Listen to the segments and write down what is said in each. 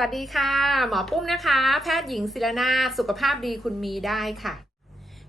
วัสดีค่ะ หมอปุ้มนะคะ แพทย์หญิงศิรนาสุขภาพดีคุณมีได้ค่ะ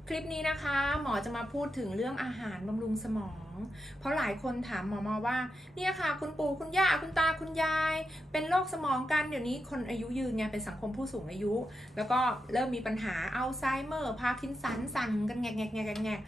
คลิปนี้นะคะ หมอจะมาพูดถึงเรื่องอาหารบำรุงสมอง เพราะหลายคนถามหมอมาว่า เนี่ยค่ะ คุณปู่คุณย่าคุณตาคุณยาย เป็นโรคสมองกันเดี๋ยวนี้คนอายุยืนไงเป็นสังคมผู้สูงอายุ แล้วก็เริ่มมีปัญหาอัลไซเมอร์พาร์กินสันสั่นกันแงกแงกแงกแงก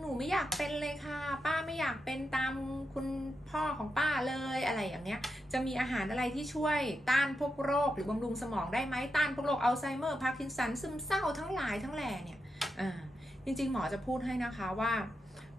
หนูไม่อยากเป็นเลยค่ะ ป้าไม่อยากเป็นตามคุณพ่อของป้าเลยอะไรอย่างเงี้ย จะมีอาหารอะไรที่ช่วยต้านพวกโรคหรือบำรุงสมองได้ไหมต้านพวกโรคอัลไซเมอร์พาร์กินสันซึมเศร้าทั้งหลายทั้งแหล่เนี่ยอ่าจริงๆ หมอจะพูดให้นะคะว่า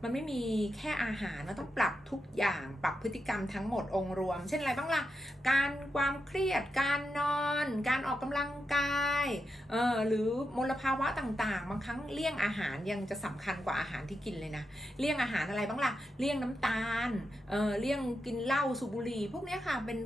มันไม่มีแค่อาหารมันต้องปรับทุกอย่างปรับพฤติกรรมทั้งหมดองค์รวม เช่นอะไรบ้างล่ะ การความเครียด การนอน การออกกำลังกายเออหรือมลภาวะต่างๆ บางครั้งเลี่ยงอาหารยังจะสำคัญกว่าอาหารที่กินเลยนะ เลี่ยงอาหารอะไรบ้างล่ะ เลี่ยงน้ำตาลเออเลี่ยงกินเหล้าสูบบุหรี่พวกนี้ค่ะเป็น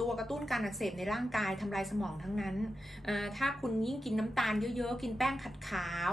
ตัวกระตุ้นการอักเสบในร่างกายทำลายสมองทั้งนั้น ถ้าคุณยิ่งกินน้ำตาลเยอะๆ กินแป้งขัดขาว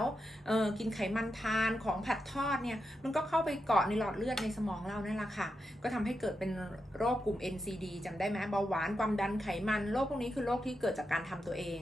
กินไขมันทานของผัดทอดเนี่ย มันก็เข้าไปเกาะในหลอดเลือดในสมองเรานั่นแหละค่ะ ก็ทำให้เกิดเป็นโรคกลุ่ม NCD จำได้ไหมเบาหวานความดันไขมัน โรคพวกนี้คือโรคที่เกิดจากการทำตัวเอง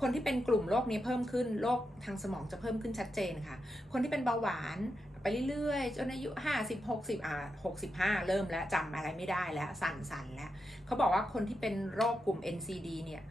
คนที่เป็นกลุ่มโรคนี้เพิ่มขึ้น โรคทางสมองจะเพิ่มขึ้นชัดเจนค่ะ คนที่เป็นเบาหวาน ไปเรื่อยๆ จนอายุ50 60อ่า65เริ่มแล้วจำอะไรไม่ได้แล้ว สั่นๆแล้วเขาบอกว่าคนที่เป็นโรคกลุ่ม NCD เนี่ย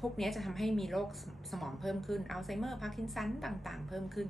พวกนี้จะทำให้มีโรคสมองเพิ่มขึ้น อัลไซเมอร์ พาร์กินสันต่างๆ เพิ่มขึ้น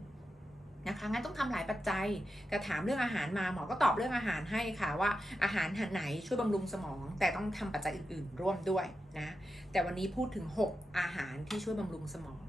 นะคะ งั้นต้องทำหลายปัจจัย แต่ถามเรื่องอาหารมาหมอก็ตอบเรื่องอาหารให้ค่ะว่าอาหารไหนช่วยบำรุงสมอง แต่ต้องทำปัจจัยอื่น ๆ ร่วมด้วยนะ แต่วันนี้พูดถึง 6 อาหารที่ช่วยบำรุงสมอง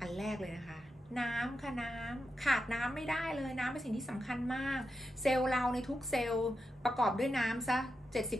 อันแรกเลยนะคะ น้ำค่ะน้ำขาดน้ำไม่ได้เลยน้ำเป็นสิ่งที่สำคัญมาก เซลล์เราในทุกเซลล์ประกอบด้วยน้ำซะ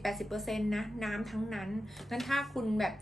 70-80%นะน้ำทั้งนั้นงั้นถ้าคุณแบบ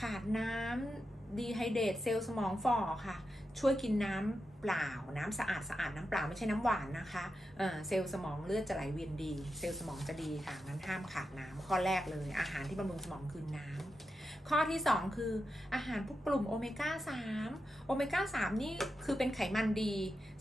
ขาดน้ำดีไฮเดตเซลล์สมองฝ่อค่ะ ช่วยกินน้ำ เปล่า น้ำสะอาดสะอาดน้ำเปล่าไม่ใช่น้ำหวานนะคะเออเซลล์สมองเลือดจะไหลเวียนดี เซลล์สมองจะดีค่ะงั้นห้ามขาดน้ำข้อแรกเลย อาหารที่บำรุงสมองคือน้ำข้อที่ 2 คืออาหารพวกกลุ่มโอเมก้า3โอเมก้า3นี่คือเป็นไขมันดี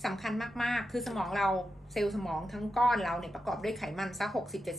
สำคัญมากๆ คือสมองเราเซลล์สมองทั้งก้อนเราเนี่ยประกอบด้วยไขมันสัก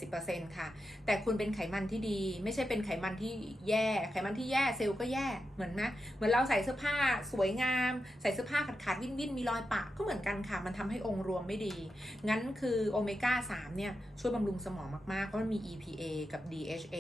60-70%ค่ะ แต่คุณเป็นไขมันที่ดี ไม่ใช่เป็นไขมันที่แย่ ไขมันที่แย่เซลล์ก็แย่เหมือนไหมเหมือนเราใส่เสื้อผ้าสวยงาม ใส่เสื้อผ้าขาดขาดวินวินมีรอยปะก็เหมือนกันค่ะ มันทำให้องค์รวมไม่ดี งั้นคือโอเมก้า3เนี่ยช่วยบำรุงสมองมากๆ เพราะมันมี EPA กับ DHA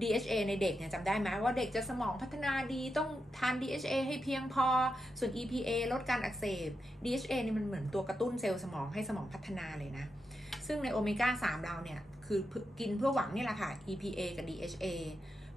DHA ในเด็กเนี่ยจำได้ไหมว่าเด็กจะสมองพัฒนาดีต้องทาน DHA ให้เพียงพอ ส่วน EPA ลดการอักเสบ DHA เนี่ยมันเหมือนตัวกระตุ้นเซลล์สมองให้สมองพัฒนาเลยนะ ซึ่งในโอเมก้า3เราเนี่ยคือกินเพื่อหวังนี่แหละค่ะ EPA กับ DHA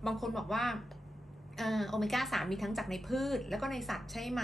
บางคนบอกว่า โอเมก้า3 มีทั้งจากในพืช แล้วก็ในสัตว์ใช่ไหม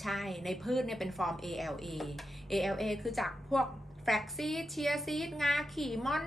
ใช่ในพืชเนี่ยเป็นฟอร์ม ALA ALA คือจากพวก แฟลกซีดเชียซีดงาขี่ม่อน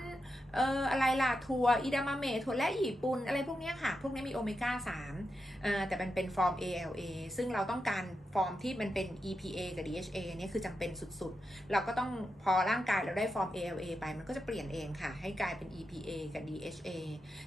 เอ่ออะไรล่ะถั่วอิดามะเมะถั่วและญี่ปุ่นอะไรพวกนี้ค่ะ พวกนี้มีโอเมก้า3เอ่อแต่มันเป็นฟอร์ม ALA ซึ่งเราต้องการฟอร์มที่มันเป็น EPA กับ DHA เนี่ยคือจำเป็นสุดๆ เราก็ต้องพอร่างกายเราได้ฟอร์ม ALA ไปมันก็จะเปลี่ยนเองค่ะ ให้กลายเป็น EPA กับ DHA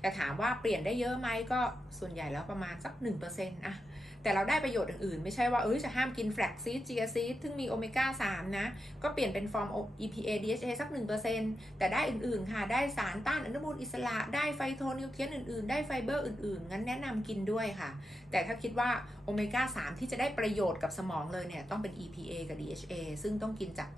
แต่ถามว่าเปลี่ยนได้เยอะไหมก็ส่วนใหญ่แล้วประมาณสัก1%อะ แต่เราได้ประโยชน์อื่นๆ ไม่ใช่ว่าเออจะห้ามกินแฟลกซีดเจียซีดซึ่งมีโอเมก้า 3 นะ ก็เปลี่ยนเป็นฟอร์ม EPA DHA สัก 1%แต่ได้อื่นๆ ค่ะ ได้สารต้านอนุมูลอิสระ ได้ไฟโทนิวเทรียนอื่นๆ ได้ไฟเบอร์อื่นๆ งั้นแนะนำกินด้วยค่ะ แต่ถ้าคิดว่าโอเมก้า 3 ที่จะได้ประโยชน์กับสมองเลยเนี่ยต้องเป็น EPA กับ DHA ซึ่งต้องกินจาก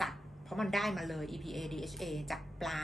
สัตว์เพราะมันได้มาเลย EPA DHA จากปลา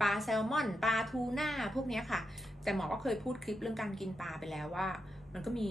ปลาแซลมอน ปลาทูน่า พวกนี้ค่ะ แต่หมอก็เคยพูดคลิปเรื่องการกินปลาไปแล้วว่า มันก็มี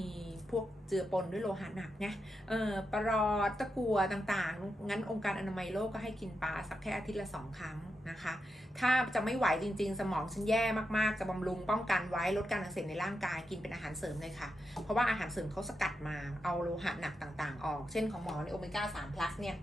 พวกเจือปนด้วยโลหะหนักไงเออปลอดตะกัวต่างๆ งั้นองค์การอนามัยโลกก็ให้กินปลาสักแค่อาทิตย์ละสองครั้งนะคะ ถ้าจะไม่ไหวจริงๆ สมองฉันแย่มากๆ จะบำรุงป้องกันไว้ลดการอักเสบในร่างกายกินเป็นอาหารเสริมเลยค่ะ เพราะว่าอาหารเสริมเขาสกัดมาเอาโลหะหนักต่างๆ ออก เช่นของหมอในโอเมก้า3 plus เนี่ย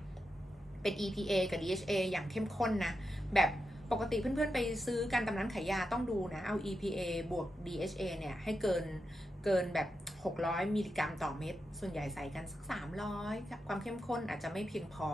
เป็น EPA กับ DHA อย่างเข้มข้นนะ แบบปกติเพื่อนๆ ไปซื้อกันตำนั้นขายยาต้องดูนะ เอา EPA บวก DHA เนี่ยให้เกิน เกินแบบ 600 มิลลิกรัมต่อเม็ด ส่วนใหญ่ใส่กันสัก 300 ความเข้มข้นอาจจะไม่เพียงพอ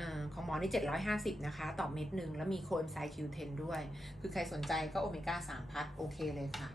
อของหมอนี่ 750 นะคะ ต่อเม็ดหนึ่ง แล้วมีโคเอนไซม์ Q10 ด้วย คือใครสนใจก็โอเมก้า 3 พัดโอเคเลยค่ะ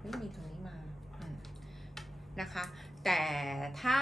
ไม่มีตรงนี้มานะคะ แต่ถ้า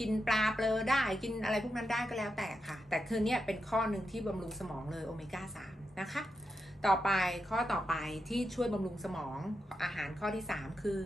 กินปลาเปลือได้กินอะไรพวกนั้นได้ก็แล้วแต่ค่ะ แต่คือเนี่ยเป็นข้อหนึ่งที่บำรุงสมองเลยโอเมก้า 3 นะคะ ต่อไปข้อต่อไปที่ช่วยบำรุงสมองอาหารข้อที่ 3 คือ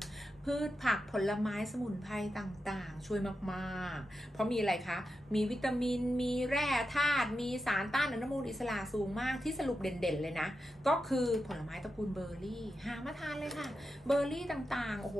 พืชผักผลไม้สมุนไพรต่างๆ ช่วยมากๆ เพราะมีอะไรคะ มีวิตามิน มีแร่ธาตุมีสารต้านอนุมูลอิสระสูงมากที่สรุปเด่นๆเลยนะ ก็คือผลไม้ตระกูลเบอร์รี่ หามาทานเลยค่ะ เบอร์รี่ต่างๆ โอ้โห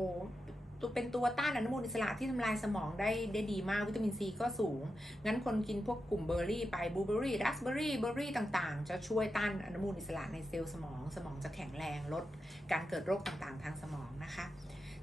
ตัวเป็นตัวต้านอนุมูลอิสระที่ทำลายสมองได้ได้ดีมากวิตามินซีก็สูง งั้นคนกินพวกกลุ่มเบอร์รี่ไปบลูเบอร์รี่ราสเบอร์รี่เบอร์รี่ต่างๆ จะช่วยต้านอนุมูลอิสระในเซลล์สมอง สมองจะแข็งแรงลดการเกิดโรคต่างๆ ทางสมองนะคะ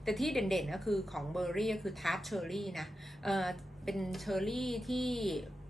แต่ที่เด่นๆก็คือของเบอร์รี่ก็คือทาร์ตเชอร์รี่นะเออเป็นเชอร์รี่ที่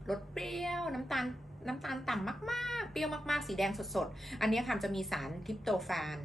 รสเปรี้ยวน้ำตาลน้ำตาลต่ำมากๆ เปรี้ยวมากๆ สีแดงสดๆ อันนี้ค่ะจะมีสารทริปโตฟาน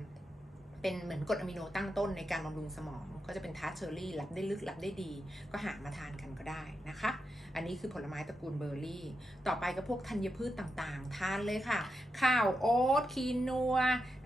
เป็นเหมือนกรดอะมิโนตั้งต้นในการบำรุงสมอง ก็จะเป็นทาร์ตเชอร์รี่รับได้ลึกรับได้ดี ก็หามาทานกันก็ได้นะคะ อันนี้คือผลไม้ตระกูลเบอร์รี่ ต่อไปก็พวกธัญพืชต่างๆ ทานเลยค่ะ ข้าวโอ๊ตคีนัว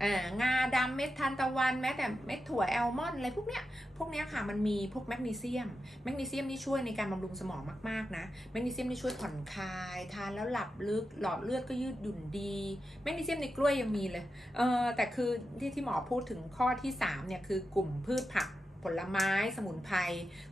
อ่องาดำเม็ดทานตะวันแม้แต่เม็ดถั่วแอลมอนด์อะไรพวกเนี้ยพวกเนี้ยค่ะมันมีพวกแมกนีเซียมแมกนีเซียมนี่ช่วยในการบำรุงสมองมากๆนะแมกนีเซียมนี่ช่วยผ่อนคลายทานแล้วหลับลึกหลอดเลือดก็ยืดหยุ่นดีแมกนีเซียมในกล้วยยังมีเลยเออแต่คือที่ที่หมอพูดถึงข้อที่3เนี่ยคือกลุ่มพืชผัก ผลไม้สมุนไพร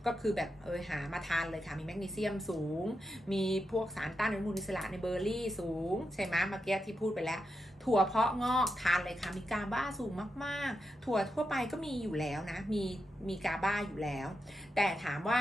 ก็คือแบบเออหามาทานเลยค่ะ มีแมกนีเซียมสูง มีพวกสารต้านอนุมูลอิสระในเบอร์รี่สูง ใช่ไหมเมื่อกี้ที่พูดไปแล้ว ถั่วเพาะงอกทานเลยค่ะ มีกาบ้าสูงมาก ๆ ถั่วทั่วไปก็มีอยู่แล้วนะ มีมีกาบ้าอยู่แล้ว แต่ถามว่า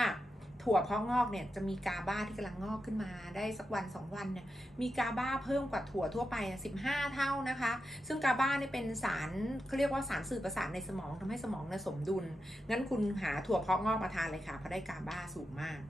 ถั่วเพาะงอกเนี่ยจะมีกาบ้าที่กำลังงอกขึ้นมาได้สักวันสองวันเนี่ยมีกาบ้าเพิ่มกว่าถั่วทั่วไป 15 เท่านะคะ ซึ่งกาบ้าเนี่ยเป็นสารเขาเรียกว่าสารสื่อประสาทในสมองทำให้สมองเนี่ยสมดุล งั้นคุณหาถั่วเพาะงอกมาทานเลยค่ะเพราะได้กาบ้าสูงมาก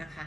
นะคะ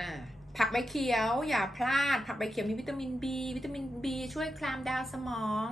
อ่า ผักใบเขียวอย่าพลาด ผักใบเขียวมีวิตามิน B วิตามิน B ช่วยคลามดาวสมอง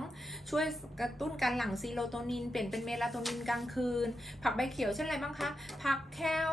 ช่วยกระตุ้นการหลั่งซีโรโทนิน เปลี่ยนเป็นเมลาโทนินกลางคืน ผักใบเขียวเช่นอะไรบ้างคะ ผักแคล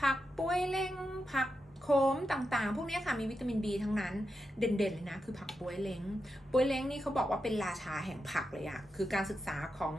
ผักป้วยเล้งผัก โขมต่างๆ พวกนี้ค่ะมีวิตามิน B ทั้งนั้นเด่นๆเลยนะคือผักป้วยเล้งป้วยเล้งนี่เขาบอกว่าเป็นราชาแห่งผักเลยอะคือการศึกษาของ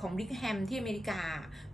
ของริกแฮมที่อเมริกา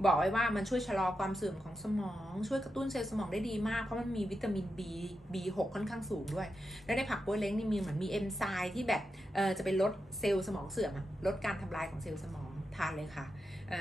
บอกไว้ว่ามันช่วยชะลอความเสื่อมของสมอง ช่วยกระตุ้นเซลล์สมองได้ดีมากเพราะมันมีวิตามิน B B6 ค่อนข้างสูงด้วย และในผักป้วยเล้งนี่มีเหมือนมีเอนไซม์ที่แบบเออจะไปลดเซลล์สมองเสื่อมลดการทำลายของเซลล์สมองทานเลยค่ะ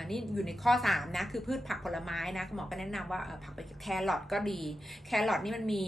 นี่อยู่ในข้อ 3 นะ คือพืชผักผลไม้นะหมอก็แนะนำว่าผักไปแครอทก็ดี แครอทนี่มันมี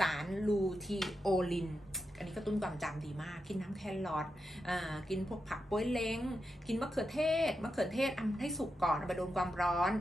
สารลูทีโอลิน อันนี้กระตุ้นความจำดีมาก กินน้ำแครอทอ่ากินพวกผักป้วยเล้ง กินมะเขือเทศ มะเขือเทศอัให้สุกก่อนเอาไปโดนความร้อน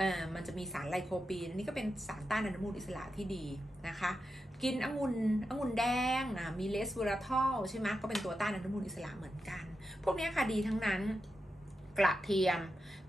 อมันจะมีสารไลโคปีนอันนี้ก็เป็นสารต้านอนุมูลอิสระที่ดีนะคะ กินองุ่นองุ่นแดงนะมีเลสเวอราทอลใช่ไหมก็เป็นตัวต้านอนุมูลอิสระเหมือนกัน พวกนี้ค่ะดีทั้งนั้นกระเทียม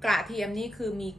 กระเทียมนี่คือมี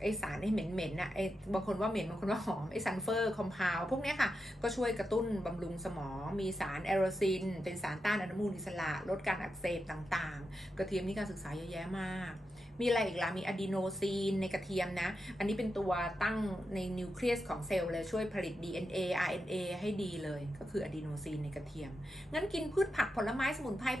ไอสารไอเหม็นเหม็นๆน่ะไอบางคนว่าเหม็นบางคนว่าหอมไอซัลเฟอร์คอมเพลพวกนี้ค่ะ ก็ช่วยกระตุ้นบำรุงสมอง มีสารแอโรซิน เป็นสารต้านอนุมูลอิสระ ลดการอักเสบต่างๆ กระเทียมนี่การศึกษาเยอะแยะมาก มีอะไรอีกล่ะ มีอะดีโนซีนในกระเทียมนะ อันนี้เป็นตัวตั้งในนิวเคลียสของเซลล์เลยช่วยผลิต DNA RNA ให้ดีเลย ก็คืออะดีโนซีนในกระเทียม งั้นกินพืชผักผลไม้สมุนไพรพ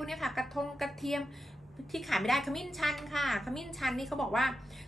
วกนี้ค่ะ กระทงกระเทียม ที่ขายไม่ได้ขมิ้นชันค่ะขมิ้นชันนี่เขาบอกว่า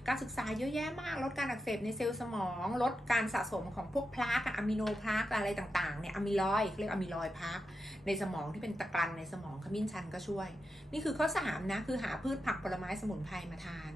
การศึกษาเยอะแยะมาก ลดการอักเสบในเซลล์สมอง ลดการสะสมของพวกพลาร์กอะมิโนพลาร์กอะไรต่างๆเนี่ยอะมิลอยเขาเรียกอะมิลอยพลาสในสมองที่เป็นตะกรันในสมองขมิ้นชันก็ช่วย นี่คือข้อ3นะคือหาพืชผักผลไม้สมุนไพรมาทาน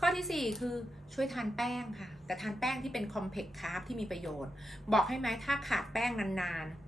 ข้อทีสี่4 คือช่วยทานแป้งค่ะ แต่ทานแป้งที่เป็นคอมเพล็กซ์คาร์บที่มีประโยชน์ บอกให้ไหมถ้าขาดแป้งนานๆ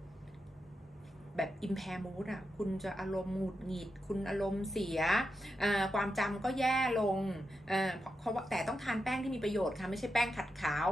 แบบอิมแพร์มูดอะคุณจะอารมณ์หงุดหงิด คุณอารมณ์เสีย ความจำก็แย่ลงเพราะว่าแต่ต้องทานแป้งที่มีประโยชน์ค่ะ ไม่ใช่แป้งขัดขาว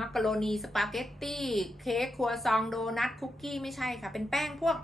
มักกะโรนีสปาเกตตี้เค้กครัวซองโดนัทคุกกี้ไม่ใช่ค่ะ เป็นแป้งพวก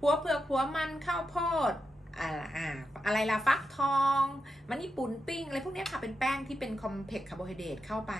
หัวเผือกหัวมันข้าวโพด อ่าอ่าอะไรล่ะฟักทองมันนี่ปุ่นปิ้งอะไรพวกนี้ค่ะเป็นแป้งที่เป็นคอมเพล็กซ์คาร์โบไฮเดรตเข้าไป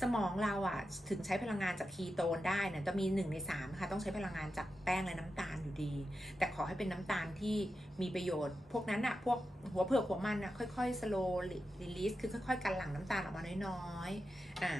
สมองเราอะถึงใช้พลังงานจากคีโตนได้เนี่ยจะมีหนึ่งในสามค่ะต้องใช้พลังงานจากแป้งและน้ำตาลอยู่ดี แต่ขอให้เป็นน้ำตาลที่มีประโยชน์ พวกนั้นอะพวกหัวเผือกหัวมันอะค่อยๆ slow release คือค่อยๆกันหลั่งน้ำตาลออกมาน้อยๆอ่า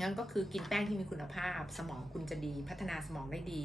งั้นก็คือกินแป้งที่มีคุณภาพ สมองคุณจะดี พัฒนาสมองได้ดี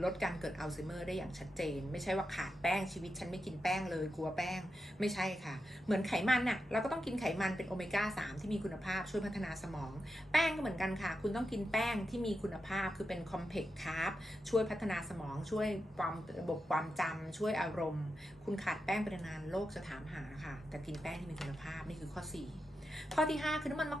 ลดการเกิดอัลไซเมอร์ได้อย่างชัดเจน ไม่ใช่ว่าขาดแป้งชีวิตฉันไม่กินแป้งเลยกลัวแป้งไม่ใช่ค่ะ เหมือนไขมันน่ะเราก็ต้องกินไขมันเป็นโอเมก้า3ที่มีคุณภาพช่วยพัฒนาสมอง แป้งก็เหมือนกันค่ะ คุณต้องกินแป้งที่มีคุณภาพคือเป็นคอมเพล็กซ์คาร์บช่วยพัฒนาสมองช่วยความระบบความจำช่วยอารมณ์ คุณขาดแป้งไปนานโรคจะถามหาค่ะ แต่กินแป้งที่มีคุณภาพนี่คือข้อ 4 ข้อที่ 5 คือน้ำมันมะ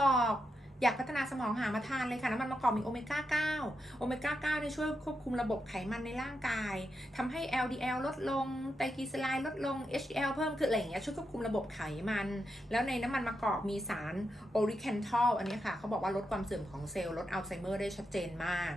กอก อยากพัฒนาสมองหามาทานเลยค่ะน้ำมันมะกอกมีโอเมก้า 9 โอเมก้า9เนี่ยช่วยควบคุมระบบไขมันในร่างกายทำให้ LDL ลดลงไตรกลีเซอไรด์ลดลง HDL เพิ่มขึ้นอะไรอย่างเงี้ยช่วยควบคุมระบบไขมัน แล้วในน้ำมันมะกอกมีสารโอริแคนทอลอันนี้ค่ะเขาบอกว่าลดความเสื่อมของเซลล์ลดอัลไซเมอร์ได้ชัดเจนมาก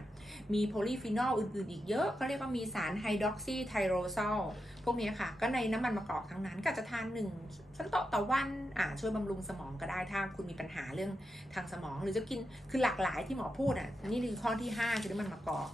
มีโพลีฟีนอลอื่นๆ อีกเยอะเขาเรียกว่ามีสารไฮดรอกซีไทโรซอล พวกนี้ค่ะ ก็ในน้ำมันมะกอกทั้งนั้นก็จะทานหนึ่งช้อนโต๊ะต่อวันอ่าช่วยบำรุงสมองก็ได้ถ้าคุณมีปัญหาเรื่องทางสมอง หรือจะกินคือหลากหลายที่หมอพูดอะนี่คือข้อที่ 5 คือน้ำมันมะกอก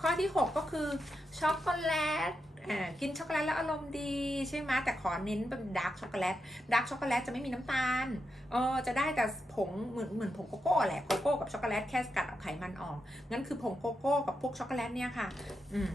ข้อที่ 6 ก็คือช็อกโกแลตอ่ากินช็อกโกแลตแล้วอารมณ์ดีใช่ไหมแต่ขอเน้นเป็นดาร์กช็อกโกแลตดาร์กช็อกโกแลตจะไม่มีน้ำตาลเออจะได้แต่ผงเหมือนเหมือนผงโกโก้แหละโกโก้กับช็อกโกแลตแค่สกัดเอาไขมันออกงั้นคือผงโกโก้กับพวกช็อกโกแลตเนี่ยค่ะ อืม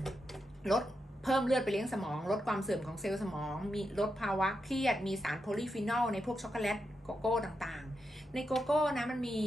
ลด เพิ่มเลือดไปเลี้ยงสมอง ลดความเสื่อมของเซลล์สมอง มีลดภาวะเครียด มีสารโพลีฟีนอลในพวกช็อกโกแลตโกโก้ต่างๆ ในโกโก้นะมันมี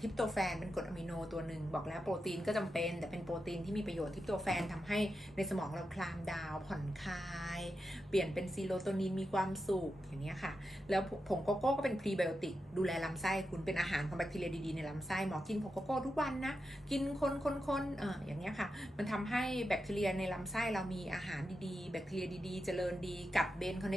ทริปโตแฟนเป็นกรดอะมิโนตัวหนึ่งบอกแล้วโปรตีนก็จำเป็น แต่เป็นโปรตีนที่มีประโยชน์ทริปโตแฟนทำให้ในสมองเราคลามดาวผ่อนคลาย เปลี่ยนเป็นซีโรโทนินมีความสุขอย่างนี้ค่ะ แล้วผงโกโก้ก็เป็นพรีไบโอติกดูแลลำไส้คุณเป็นอาหารของแบคทีเรียดีๆในลำไส้หมอกินผงโกโก้ทุกวันนะ กินคนคนคนเอออย่างเงี้ค่ะ มันทำให้แบคทีเรียในลำไส้เรามีอาหารดีๆ แบคทีเรียดีๆ เจริญดีกับเบนคอนเน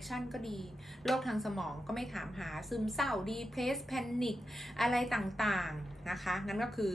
c ชันก็ดีโรคทางสมองก็ไม่ถามหาซึมเศร้าดีเพรสแพนิคอะไรต่างๆนะคะงั้นก็คือ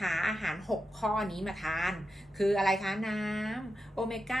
หาอาหาร 6 ข้อนี้มาทาน คืออะไรคะน้ำโอเมก้า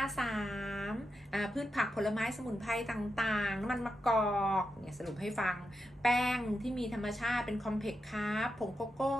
3พืชผักผลไม้สมุนไพรต่างๆน้ำมันมะกอกเนี่ยสรุปให้ฟังแป้งที่มีธรรมชาติเป็นคอมเพล็กซ์คาร์บผงโกโก้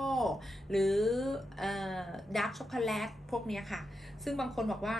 หรือดาร์กช็อกโกแลตพวกนี้ค่ะ ซึ่งบางคนบอกว่า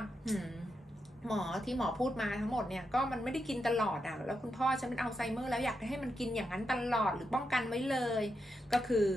หมอที่หมอพูดมาทั้งหมดเนี่ยก็มันไม่ได้กินตลอดอะแล้วคุณพ่อฉันเป็นอัลไซเมอร์แล้วอยากให้มันกินอย่างนั้นตลอดหรือป้องกันไว้เลย ก็คือ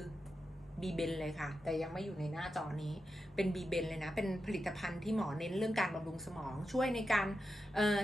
บีเบนเลยค่ะ แต่ยังไม่อยู่ในหน้าจอนี้เป็นบีเบนเลยนะ เป็นผลิตภัณฑ์ที่หมอเน้นเรื่องการบำรุงสมองช่วยในการ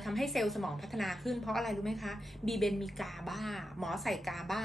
ทำให้เซลล์สมองพัฒนาขึ้นเพราะอะไรรู้ไหมคะบีเบนมีกาบ้า หมอใส่กาบ้า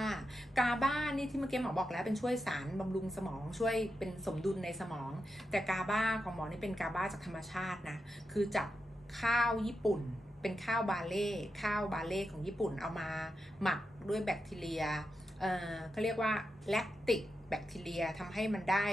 กาบ้านี่ที่เมื่อกี้หมอบอกแล้วเป็นช่วยสารบำรุงสมอง ช่วยเป็นสมดุลในสมอง แต่กาบ้าของหมอนี่เป็นกาบ้าจากธรรมชาตินะคือจาก ข้าวญี่ปุ่น เป็นข้าวบาเล่ข้าวบาเล่ของญี่ปุ่นเอามาหมักด้วยแบคทีเรียเอ่อเขาเรียกว่าแลคติกแบคทีเรียทำให้มันได้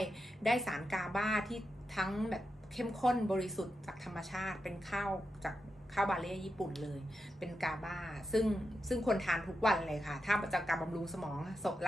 ได้สารกาบาที่ทั้งแบบเข้มข้นบริสุทธิ์จากธรรมชาติเป็นข้าวจาก ข้าวบาเล่ญี่ปุ่นเลย เป็นกาบาซึ่งซึ่งควรทานทุกวันเลยค่ะ ถ้าจะการบำรุงสมอง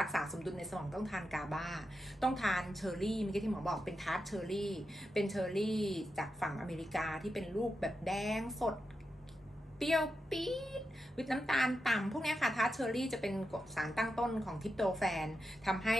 รักษาสมดุลในสมองต้องทานกาบาต้องทานเชอร์รี่เมื่อกี้ที่หมอบอกเป็นทาร์ตเชอร์รี่ เป็นเชอร์รี่จากฝั่งอเมริกาที่เป็นลูกแบบแดงสดเปรี้ยวปี๊ดวิตน้ำตาลต่ำพวกนี้ค่ะทาร์ตเชอร์รี่จะเป็นสารตั้งต้นของทิปโตแฟนทำให้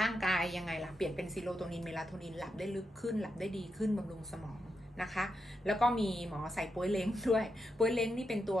ร่างกายยังไงล่ะ เปลี่ยนเป็นซีโรโทนินเมลาโทนินหลับได้ลึกขึ้น หลับได้ดีขึ้นบำรุงสมอง นะคะ แล้วก็มีหมอใส่ป่วยเล้งด้วยป่วยเล้งนี่เป็นตัว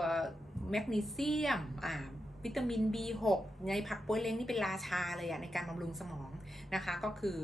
แมกนีเซียมอ่า วิตามิน B6 ในผักป่วยเล้งนี่เป็นราชาเลยอะในการบำรุงสมองนะคะ ก็คือ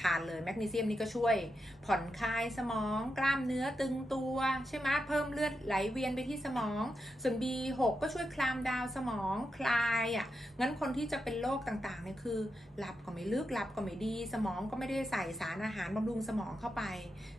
ทานเลยแมกนีเซียมนี่ก็ช่วย ผ่อนคลายสมอง กล้ามเนื้อตึงตัวใช่ไหมเพิ่มเลือดไหลเวียนไปที่สมอง ส่วน B6 ก็ช่วยคลามดาวสมองคลายอะ่ะงั้นคนที่จะเป็นโรคต่างๆเนี่ยคือหลับก็ไม่ลึกหลับก็ไม่ดี สมองก็ไม่ได้ใส่สารอาหารบำรุงสมองเข้าไป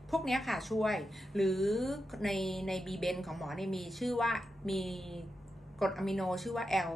พวกนี้ค่ะช่วย หรือในในบีเบนของหมอเนี่ยมีชื่อว่ามี กรดอะมิโนชื่อว่า L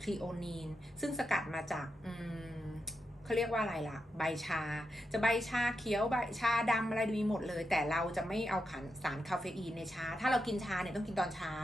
ทริโอนีนซึ่งสกัดมาจาก เขาเรียกว่าอะไรล่ะ ใบชา จะใบชาเขียวใบชาดำอะไรมีหมดเลย แต่เราจะไม่เอาขันสารคาเฟอีนในชา ถ้าเรากินชาเนี่ยต้องกินตอนเช้า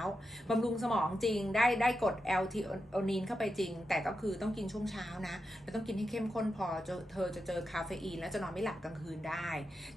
บำรุงสมองจริงได้ได้กดแอลทีโอนีนเข้าไปจริง แต่ก็คือต้องกินช่วงเช้านะแล้วต้องกินให้เข้มข้นพอเธอจะเจอคาเฟอีนแล้วจะนอนไม่หลับกลางคืนได้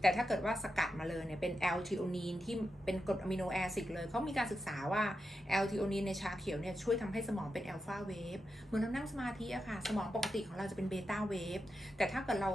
แต่ถ้าเกิดว่าสกัดมาเลยเนี่ยเป็นแอลทีโอนีนที่เป็นกรดอะมิโนแอซิดเลยเขามีการศึกษาว่าแอลทีโอนีนในชาเขียวเนี่ยช่วยทำให้สมองเป็นอัลฟาเวฟเหมือนเรานั่งสมาธิอะค่ะ สมองปกติของเราจะเป็นเบต้าเวฟแต่ถ้าเกิดเรา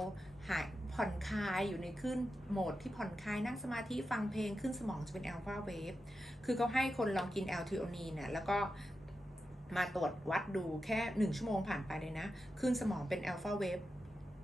หายผ่อนคลายอยู่ในขึ้นโหมดที่ผ่อนคลายนั่งสมาธิฟังเพลงขึ้นสมองจะเป็นแอลฟาเวฟคือเขาให้คนลองกินแอลทิโอนีนเนี่ยแล้วก็มาตรวจวัดดูแค่หนึ่งชั่วโมงผ่านไปเลยนะ ขึ้นสมองเป็นแอลฟาเวฟ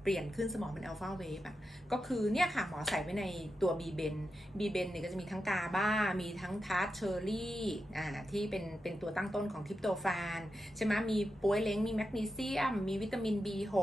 เปลี่ยนขึ้นสมองเป็นอัลฟาเวฟอะก็คือเนี่ยค่ะหมอใส่ไว้ในตัวบีเบนบีเบนเนี่ยก็จะมีทั้งกาบ้า มีทั้งทาร์ตเชอร์รี่อ่าที่เป็นเป็นตัวตั้งต้นของทริปโตฟานใช่ไหมมีป่วยเล้งมีแมกนีเซียม มีวิตามิน B6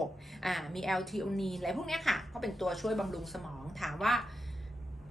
อ่ามีแอลทีโอนีนอะไรพวกเนี้ยค่ะ ก็เป็นตัวช่วยบำรุงสมองถามว่า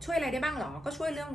ช่วยอะไรได้บ้างหรอ ก็ช่วยเรื่อง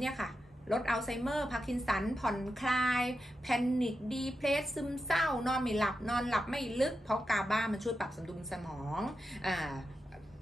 เนี่ยค่ะ ลดอัลไซเมอร์พาร์กินสัน ผ่อนคลาย แพนิคดีเพรสซึมเศร้า นอนไม่หลับ นอนหลับไม่ลึก เพราะกาบ้ามันช่วยปรับสมดุลสมองอ่า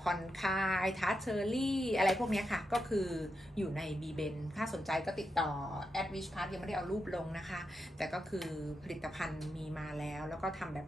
ผ่อนคลายทาร์เชอร์รี่ อะไรพวกนี้ค่ะ ก็คืออยู่ในบีเบนถ้าสนใจก็ติดต่อแอดวิชพาร์ยังไม่ได้เอารูปลงนะคะ แต่ก็คือผลิตภัณฑ์มีมาแล้ว แล้วก็ทำแบบ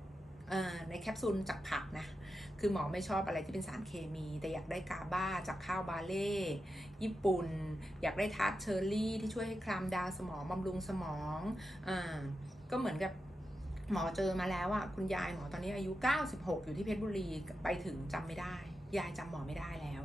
ในแคปซูลจากผักนะคือหมอไม่ชอบอะไรที่เป็นสารเคมี แต่อยากได้กาบ้าจากข้าวบาเล่ญี่ปุ่น อยากได้ทาร์ตเชอร์รี่ที่ช่วยให้คลามดาวสมองบำรุงสมองอ่าก็เหมือนกับหมอเจอมาแล้วอะคุณยายหมอตอนนี้อายุ 96 อยู่ที่เพชรบุรีไปถึงจำไม่ได้ ยายจำหมอไม่ได้แล้ว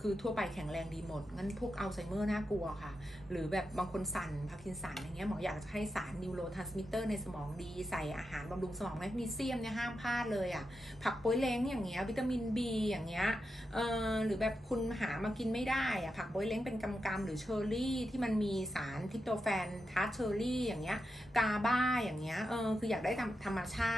คือทั่วไปแข็งแรงดีหมด งั้นพวกอัลไซเมอร์น่ากลัวค่ะ หรือแบบบางคนสั่นพาร์กินสันอย่างเงี้ยหมออยากจะให้สารนิวโรทรานสมิเตอร์ในสมองดี ใส่อาหารบำรุงสมองแมกนีเซียมเนี่ยห้ามพลาดเลยอะ ผักโป๊ยเล้งอย่างเงี้ยวิตามิน B อย่างเงี้ย เอ่อหรือแบบคุณหามากินไม่ได้อะผักโป๊ยเล้งเป็นกำกำหรือเชอร์รี่ที่มันมีสารทิปโตแฟนทาร์เชอร์รี่อย่างเงี้ย กาบ้าอย่างเงี้ย เออคืออยากได้ธรรมธรรมชา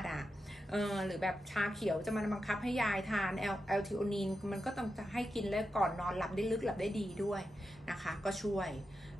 ติอะ เออหรือแบบชาเขียวจะมาบังคับให้ยายทานแอลแอลทิโอนีนมันก็ต้องจะให้กินแล้วก่อนนอนหลับได้ลึกหลับได้ดีด้วยนะคะ ก็ช่วย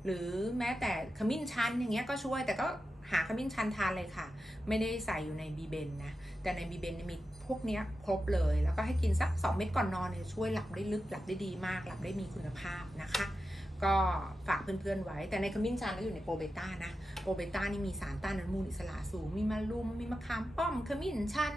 หรือแม้แต่ขมิ้นชันอย่างเงี้ยก็ช่วยแต่ก็หาขมิ้นชันทานเลยค่ะ ไม่ได้ใส่อยู่ในบีเบนนะ แต่ในบีเบนมีพวกเนี้ยครบเลย แล้วก็ให้กินสัก 2 เม็ดก่อนนอนเนี่ยช่วยหลับได้ลึกหลับได้ดีมาก หลับได้มีคุณภาพนะคะ ก็ฝากเพื่อนๆไว้ แต่ในขมิ้นชันก็อยู่ในโปรเบต้านะ โปรเบต้านี่มีสารต้านอนุมูลอิสระสูง มีมะลุม มีมะขามป้อมขมิ้นชัน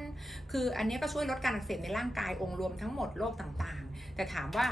คืออันนี้ก็ช่วยลดการอักเสบในร่างกายองค์รวมทั้งหมดโรคต่างๆ แต่ถามว่า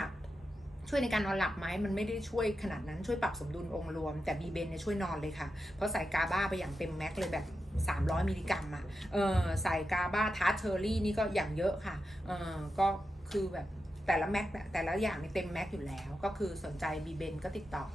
ช่วยในการนอนหลับไหมมันไม่ได้ช่วยขนาดนั้นช่วยปรับสมดุลองค์รวม แต่บีเบนเนี่ยช่วยนอนเลยค่ะ เพราะใส่กาบ้าไปอย่างเต็มแม็กเลยแบบ300มิลลิกรัมอะเออใส่กาบ้าทาร์เชอร์รี่นี่ก็อย่างเยอะค่ะ เออก็คือแบบ แต่ละแม็กเนี่ยแต่ละอย่างนี่เต็มแม็กอยู่แล้ว ก็คือสนใจบีเบนก็ติดต่อ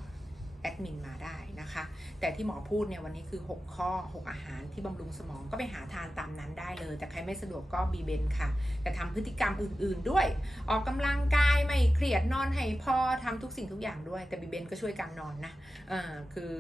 แอดมินมาได้นะคะ แต่ที่หมอพูดเนี่ยวันนี้คือ 6 ข้อ 6 อาหารที่บำรุงสมองก็ไปหาทานตามนั้นได้เลย แต่ใครไม่สะดวกก็บีเบนค่ะ แต่ทำพฤติกรรมอื่น ๆ ด้วย ออกกำลังกายไม่เครียดนอนให้พอทำทุกสิ่งทุกอย่างด้วย แต่บีเบนก็ช่วยการนอนนะเออคือ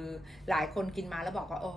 หลายคนกินมาแล้วบอกว่าโอ้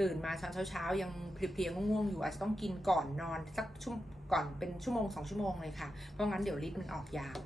ตื่นมาเช้าเช้าๆยังเพลียๆง่วงๆอยู่อาจจะต้องกินก่อนนอนสักชั่ว ก่อนเป็นชั่วโมงสองชั่วโมงเลยค่ะ เพราะงั้นเดี๋ยวลิ์มันออกยาว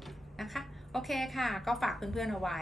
นะคะ โอเคค่ะ ก็ฝากเพื่อนๆเอาไว้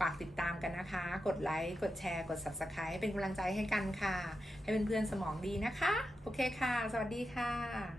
ฝากติดตามกันนะคะ กดไลค์ กดแชร์ กด subscribe เป็นกำลังใจให้กันค่ะ ให้เพื่อนๆสมองดีนะคะ โอเคค่ะ สวัสดีค่ะ